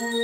Música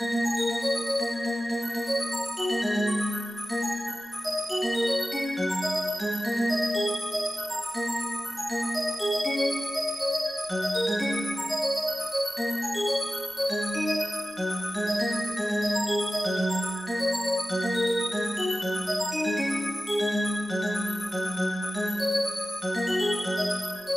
Música